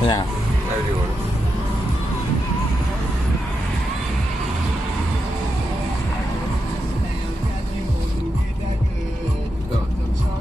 เนี่ยได้ดู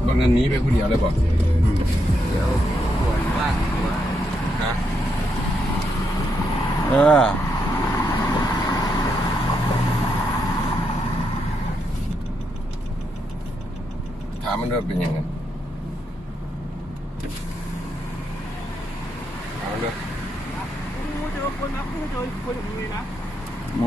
บางนั้นหนี้ไปคนเดียวเลยบอกเดี๋ยวปวดมากปวดฮะเออ ถามมันว่าเป็นยังไงถามมันด้วย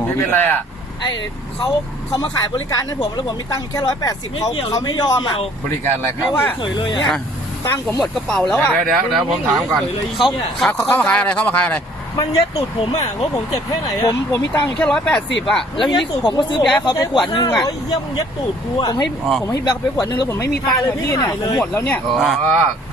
ไม่เป็นไรอะ ไอ้เขาเขามาขายบริการให้ผมแล้วผมมีตังค์อยู่แค่ร้อยแปดสิบเขาเขาไม่ยอมอะ บริการอะไรคเพรับราะว่า เฉยเลยเนี่ยอะตังค์ผมหมดกระเป๋าแล้วอะ เดี๋ยวเดี๋ยวเดี๋ยวผมถามก่อน เขาเขาเขาเขามาขายอะไรเขามาขายอะไร มันเย็ดตูดผมอะเพราะผมเจ็บแค่ไหนผอะมผมมีตังค์อยู่แค่ร้อยแปดสิบอะ แล้วทีนี้ผมก็ซื้อแบรนด์เขาไปขวดนึงอะ เยี่ยมงเย็ดตูดกูอะ ผมให้ผมให้แบรนด์เขาไปขวดนึงแล้วผมไม่มีตังค์เลยพี่เนี่ยผมหมดแล้วเนี่ย อ๋อ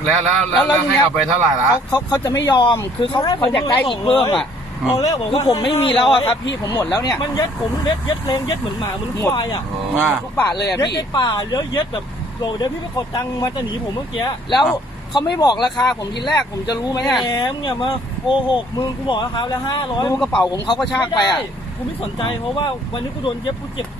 แล้วแล้วแล้วแล้วแล้วทีให้เนี้ยเอาไปเท่าไหร่ละ เขาเขาเขาจะไม่ยอม คือเขาเขาอยากได้อีกเพิ่มอะ ตอนแรกบอกคือว่าผมไม่มีแล้วอะครับ พี่ผมหมดแล้วเนี่ยมันเย็ดผมเย็ดเย็ดแรงเย็ดเหมือนหมาเหมือนควายอะอ๋ออ่า ทุกบาทเลยอะเย็ดพี่ ในป่าเลี้ยวเย็ดแบบโหเดี๋ยวพี่ไปกดตังค์มาจะหนีผมเมื่อกี้แล้วเขาไม่บอกราคาผมทีแรกผมจะรู้ไหมแหเนี่ยมเนี่ยมาโกหกมึงกูบอกราคาแล้วห้าร้อยดูกระเป๋าผมเขาก็ชากไปอะกูไม่สนใจเพราะว่าวันนี้กูโดนเย็บกูเจ็บ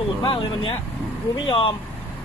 ตูดมากเลยวันเนี้ยกูไม่ยอม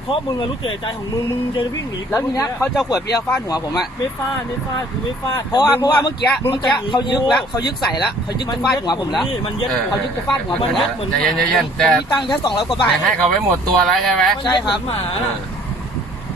เพราะมึงอะรู้เจตใจของมึงมึงจะวิ่งหนีกูแล้วทีเนี้ยเขาจะเอาขวดเบียร์ฟาดหัวผมอะไม่ฟาดไม่ฟาดกูไม่ฟาดเพราะว่าเพราะว่าเมื่อกี้มึงเมื่อกี้จะหนีเขายึกแล้วกูเขายึกใส่แล้วเขายึกจะฟาดหัวผมแล้วมันเย็ดเขายึดจะฟาดหัวผมมันแล้เย็วดเหมือนใจเย็นใจเย็นผมแต่มีตังค์แค่สองร้อยกว่าบาทแต่ให้เขาไว้หมดตัวแล้วใช่ไหมใช่ครับมันเย็ดเหมือนหมา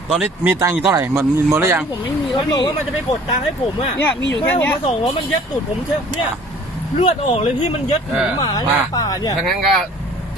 ตอนนี้มีตังค์อยู่เท่าไหร่หมดหมดหรือยังผมไม่มีมัแล้วนบอกพี่ว่ามันจะไปกดตังค์ให้ผมอะเนี่ยมีอยู่แค่เนี้ยไม่ผมมาส่งว่ามันเย็ดตูดผมเท่เนี่ยเลือดออกเลยพี่มันเย็ดเหมือนหมาในป่าเนี่ยถ้างั้นก็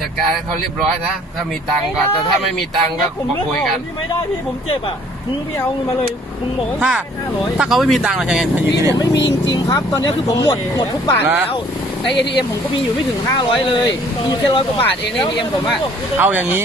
จัดการให้เขาเรียบร้อยนะถ้ามีตังค์ก็แต่ถ้าไม่มีตังค์ก็ผมมาเลือดคุยออกกันพี่ไม่ได้พี่ผมเจ็บอะมึงไม่เอาเงินมาเลยมึงบอกว่าถ้าห้าร้อยถ้าเขาไม่มีตังค์ล่ะยังไงอยู่พี่ที่ผนี่ มไม่มีจริงๆครับ ตอนนี้คือผมหมดหมดทุกบาทนะ แล้ว ใน ATM ผมก็มีอยู่ไม่ถึง 500 เลย มีอยู่แค่ร้อยกว่าบาทเองใน ATM ผมอะเอาอย่างนี้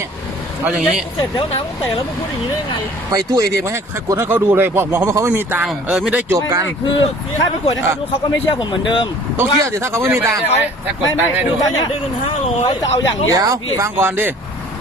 เอาอย่างนี้ เสร็จแล้วนะตั้งแต่แล้วมึงพูดอย่างนี้ได้ไงไปตู้เอทีเอ็มให้ให้กดให้เขาดูเลยบอกบอกเขาว่าเขาไม่มีตังค์เออไม่ได้จบกัน ไม่ไม่คือถ้าไปกดให้เขาดูเขาก็ไม่เชื่อผมเหมือนเดิมต้องเชื่อสิถ้าเขาไม่มีตังค์ถ้ากดตังค์ให้ดูถ้าอยากได้เงินห้าร้อยเขาจะเอาอย่างเดีเดี๋ยวพี่ฟังก่อนดิ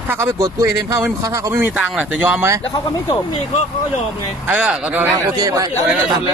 ถ้าเขาไปกดตู้เอทีเอ็มเขาไม่เขาถ้าเขาไม่มีตังค์ล่ะจะยอมไหมแล้วเขาก็ไม่จบ มีเขาเขาก็ยอมไงเออก็โอเคไปไป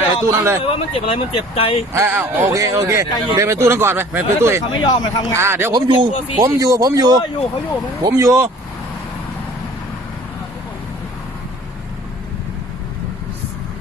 ไปตู้นั้นเลยว่ามันเจ็บอะไรมันเจ็บใจเออเอาโอเคโอเคเดินไปตู้นั้นก่อนไปไปไปตู้เองเขาไม่ยอมมาทำงานอ่าเดี๋ยวผมอยู่ ผมอยู่ผมอยู่ เขาอยู่เขาอยู่มึงผมอยู่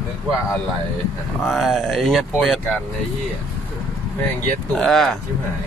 นึกว่าอะไรไอ้เหี้ยปนเป็ด กันไอ้เหี้ยแม่งเย็ดตูดเออ ชิบหาย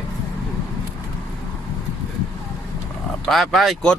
ไปไปกด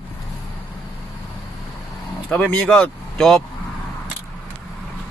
ถ้าไม่มีก็จบ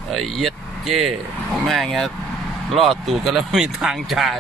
ไอ้เหี้ย็ดเจ้แม่งไงรอดตูดกันแล้วไม่มีทางจ่าย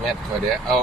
แม่คอยเดี๋ยวเอา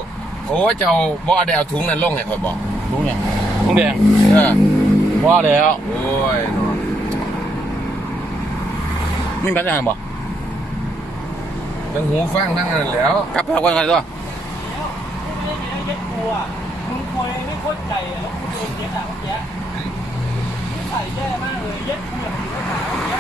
โอ้เจ้าบ่ได้เอาถุงนั้นลงให้คอยบอกลุงเนี่ยลุงแดงเออว่าแล้วโอ้ยนอนมีปัญหาบ่ทั้งหูฟังทั้งนั้นแหล้วกลับไปเอากันกันตัวไม่ได้ไงเย็ดกูอะมึงคอยไม่เข้าใจอะแล้วกูโดนเย็ดอะเมื่อกี้นิสัยแย่มากเลยเย็ดกูอย่างนี้ก็หาเมื่อกี้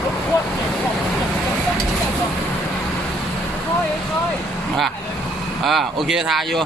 แล้วโคตรเจ็บของเจ็บเจ็บเจ็บเจ็บค่อยค่ อยอะอ่าโอเคทายอยู่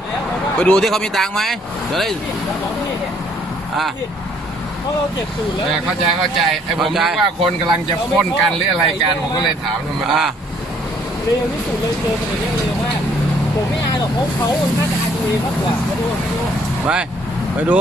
ไปดูที่เขามีตังค์ไหมเดี๋ยวได้ผิดแล้วน้องพี่เนี่ยอะผิดเพราะเราเจ็บตูดแล้วเออเข้าใจเข้าใจไอ้ผมเข้าใจ นึกว่าคนกำลังจะปล้นกันหรืออะไรกันผมก็เลยถามทำไมอะเร็วที่สุดเลยเจอคนนี้เร็วมาก ผมไม่อายหรอกเพราะเขาน่าจะอายตัวเองมากกว่ามาดูมาดูไป ไปดู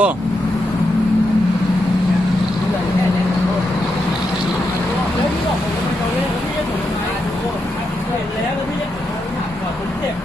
แล้วพี่บอกผมว่ามันเราเล่นแล้วพี่จะหนุนมาดูเห็นแล้วแล้วพี่จะหนุนมาหนักกว่าผมเจ็บ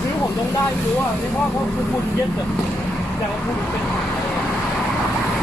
คือผมต้อง ได้ไม่รู้อะไม่เพราะเพราะคือคุณเย็ดแบบอย่างคุณเป็นหมาเลย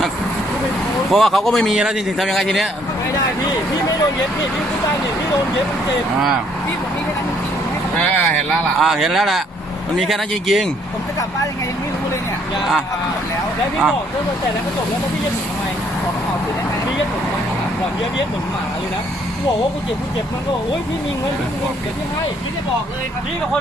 นะคุณเป็นคุณเพราะว่าเขาก็ไม่มีแล้วจริงๆทำยังไงทีเนี้ยไม่ได้พี่พี่ไม่โดนเย็บพี่พี่พูดได้เนี่ยพี่โดนเย็บมันเจ็บอ่าพี่ผมมีแค่นั้นจริงๆผมให้เออเห็นแล้วล่ะอ่าเห็นแล้วแหละมันมีแค่นั้นจริงผมจะกลับบ้านยังไงยังไม่รู้เลยเนี่ยอย่าอะทำหมดแล้วแล้วพี่บอกเรื่องแต่แล้วก็จบแล้วแล้วพี่เย็บหนูทำไมขอกระเป๋าคืนได้ไหมพี่เย็บหนูทำไมก่อนเย็บเย็บเหมือนหมาเลยนะกูบอกว่ากูเจ็บกูเจ็บมันก็บอกโอ้ยพี่มีเงินพี่มีเงินเดี๋ยวพี่ให้พี่ได้บอกเลยครับพี่กับคน